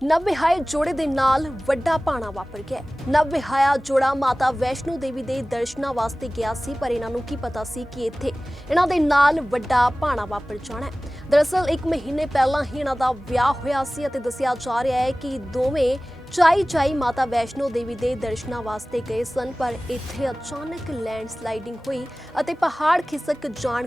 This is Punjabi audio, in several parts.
ਨਵਵਿਆਹੇ ਜੋੜੇ ਦੇ ਨਾਲ ਵੱਡਾ ਭਾਣਾ ਵਾਪਰ ਗਿਆ ਹੈ। ਨਵਵਿਆਹਿਆ ਜੋੜਾ ਮਾਤਾ ਵੈਸ਼ਨੋ ਦੇਵੀ ਦੇ ਦਰਸ਼ਨਾਂ ਵਾਸਤੇ ਗਿਆ ਸੀ, ਪਰ ਇਹਨਾਂ ਨੂੰ ਕੀ ਪਤਾ ਸੀ ਕਿ ਇੱਥੇ ਇਹਨਾਂ ਦੇ ਨਾਲ ਵੱਡਾ ਭਾਣਾ ਵਾਪਰ ਜਾਣਾ ਹੈ ਦਰਅਸਲ 1 ਮਹੀਨੇ ਪਹਿਲਾਂ ਹੀ ਇਹਨਾਂ ਦਾ ਵਿਆਹ ਹੋਇਆ ਸੀ ਅਤੇ ਦੱਸਿਆ ਜਾ ਰਿਹਾ ਹੈ ਕਿ ਦੋਵੇਂ ਚਾਈ ਚਾਈ ਮਾਤਾ ਵੈਸ਼ਨੋ ਦੇਵੀ ਦੇ ਦਰਸ਼ਨਾਂ ਵਾਸਤੇ ਗਏ ਸਨ, ਪਰ ਇੱਥੇ ਅਚਾਨਕ ਲੈਂਡਸਲਾਈਡਿੰਗ ਹੋਈ ਅਤੇ ਪਹਾੜ ਖਿਸਕ ਜਾਣ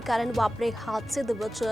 ਕਾਰਨ ਵਾਪਰੇ ਹਾਦਸੇ ਦੇ ਵਿੱਚ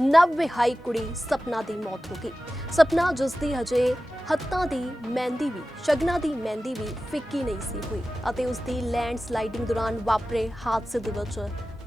ਨਵ ਵਿਆਹੀ ਕੁੜੀ ਸਪਨਾ ਦੀ ਮੌਤ ਹੋ ਗਈ। ਸਪਨਾ, ਜਿਸ ਦੀ ਹਜੇ ਹੱਥਾਂ ਦੀ ਮਹਿੰਦੀ ਵੀ, ਸ਼ਗਨਾਂ ਦੀ ਮਹਿੰਦੀ ਵੀ ਫਿੱਕੀ ਨਹੀਂ ਸੀ ਹੋਈ ਅਤੇ ਉਸ ਦੀ ਲੈਂਡਸਲਾਈਡਿੰਗ ਦੌਰਾਨ ਵਾਪਰੇ ਹਾਦਸੇ ਦੇ ਵਿੱਚ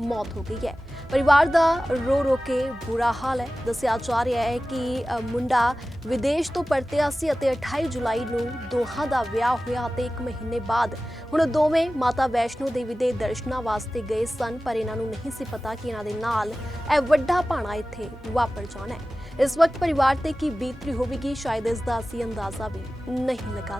ਮੌਤ ਹੋ ਗਈ ਹੈ। ਪਰਿਵਾਰ ਦਾ ਰੋ ਰੋ ਕੇ ਬੁਰਾ ਹਾਲ ਹੈ। ਦੱਸਿਆ ਜਾ ਰਿਹਾ ਹੈ ਕਿ ਮੁੰਡਾ ਵਿਦੇਸ਼ ਤੋਂ ਪਰਤਿਆ ਸੀ ਅਤੇ 28 ਜੁਲਾਈ ਨੂੰ ਦੋਹਾਂ ਦਾ ਵਿਆਹ ਹੋਇਆ ਅਤੇ 1 ਮਹੀਨੇ ਬਾਅਦ ਹੁਣ ਦੋਵੇਂ ਮਾਤਾ ਵੈਸ਼ਨੋ ਦੇਵੀ ਦੇ ਦਰਸ਼ਨਾਂ ਵਾਸਤੇ ਗਏ ਸਨ, ਪਰ ਇਹਨਾਂ ਨੂੰ ਨਹੀਂ ਸੀ ਪਤਾ ਕਿ ਇਹਨਾਂ ਦੇ ਨਾਲ ਇਹ ਵੱਡਾ ਭਾਣਾ ਇੱਥੇ ਵਾਪਰ ਜਾਣਾ ਹੈ। ਇਸ ਵਕਤ ਪਰਿਵਾਰ ਤੇ ਕੀ ਬੀਤਰੀ ਹੋਵੇਗੀ, ਸ਼ਾਇਦ ਇਸ ਦਾ ਅਸੀਂ ਅੰਦਾਜ਼ਾ ਵੀ ਨਹੀਂ ਲਗਾ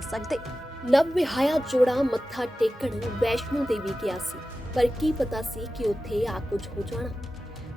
ਸਕਦੇ। ਨਵ ਵਿਆਹਿਆ ਜੋੜਾ ਮੱਥਾ ਟੇਕਣ ਵੈਸ਼ਨੋ ਦੇਵੀ ਗਿਆ ਸੀ। ਪਰ ਕੀ ਪਤਾ ਸੀ ਕਿ ਉੱਥੇ ਆ ਕੁਝ ਹੋ ਜਾਣਾ।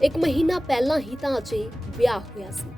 ਇੱਕ ਮਹੀਨਾ ਪਹਿਲਾਂ ਹੀ ਤਾਂ ਅਜੇ ਵਿਆਹ ਹੋਇਆ ਸੀ।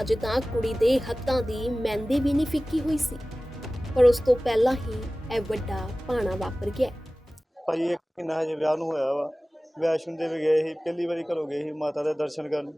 ਅਜੇ ਤਾਂ ਕੁੜੀ ਦੇ ਹੱਥਾਂ ਦੀ ਮਹਿੰਦੀ ਵੀ ਨਹੀਂ ਫਿੱਕੀ ਹੋਈ ਸੀ। ਪਰ ਉਸ ਤੋਂ ਪਹਿਲਾਂ ਹੀ ਇਹ ਵੱਡਾ ਭਾਣਾ ਵਾਪਰ ਗਿਆ। ਭਾਈ, ਇੱਕ ਮਹੀਨਾ ਹਜੇ ਵਿਆਹ ਨੂੰ ਹੋਇਆ ਵਾ। ਵੈਸ਼ਨੋ ਦੇਵੀ ਗਏ ਸੀ, ਪਹਿਲੀ ਵਾਰੀ ਘਰੋਂ ਗਏ ਸੀ ਮਾਤਾ ਦੇ ਦਰਸ਼ਨ ਕਰਨ।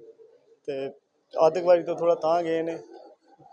ਤੇ ਅੱਧ ਕੁ ਵਾਰੀ ਤੋਂ ਥੋੜਾ ਤਾਂ ਗਏ ਨੇ।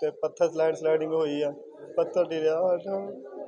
ਤੇ ਪੱਥਰ ਸਲਾਈਡ ਸਲਾਈਡਿੰਗ ਹੋਈ ਆ। ਪੱਥਰ ਡਿਰਿਆ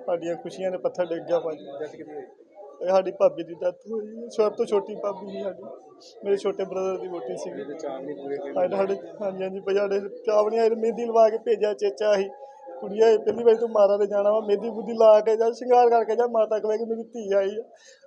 ਸਾਡੀਆਂ ਖੁਸ਼ੀਆਂ ਦੇ ਪੱਥਰ ਡਿੱਗ ਗਿਆ ਭਾਈ। ਸਾਡੀ ਭਾਬੀ ਦੀ ਡੈਥ ਹੋਈ ਸਭ ਤੋਂ ਛੋਟੀ ਭਾਬੀ ਸੀ ਸਾਡੀ। ਮੇਰੇ ਛੋਟੇ ਬ੍ਰਦਰ ਦੀ ਵੋਟੀ ਸੀਗੀ ਸਾਡੇ ਸਾਡੇ ਹਾਂਜੀ ਹਾਂਜੀ ਸਾਡੇ ਚਾਵਣੀਆਂ ਇਹ ਮਹਿੰਦੀ ਲਵਾ ਕੇ ਭੇਜਿਆ ਚੇਚਾ ਸੀ। ਕੁੜੀਆਂ ਇਹ ਪਹਿਲੀ ਵਾਰੀ ਤੂੰ ਮਾਤਾ ਦੇ ਜਾਣਾ ਵਾ। ਮਹਿੰਦੀ ਬੁੱਧੀ ਲਾ ਕੇ ਜਾ ਸ਼ਿੰਗਾਰ ਕਰਕੇ ਜਾ। ਮਾਤਾ ਕਹੇ ਕਿ ਮੇਰੀ ਧੀ ਆਈ ਆ।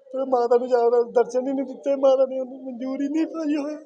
ਤੇ ਮਾਤਾ ਨੂੰ ਜਾ ਦਰਸ਼ਨ ਹੀ ਨਹੀਂ ਦਿੱਤੇ। ਮਾਤਾ ਨੇ ਉਹਨੂੰ ਮਨਜ਼ੂਰ ਨਹੀਂ ਪਾਈ ਹੋਇਆ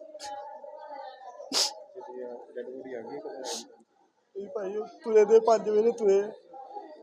ਇਹ ਭਾਈ ਉਹ ਤੁਰੇ ਦੇ 5 ਵਜੇ ਤੁਰੇ।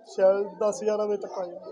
ਸ਼ਾਇਦ 10 11 ਵਜੇ ਤੱਕ ਆ ਜਾਂਦੇ।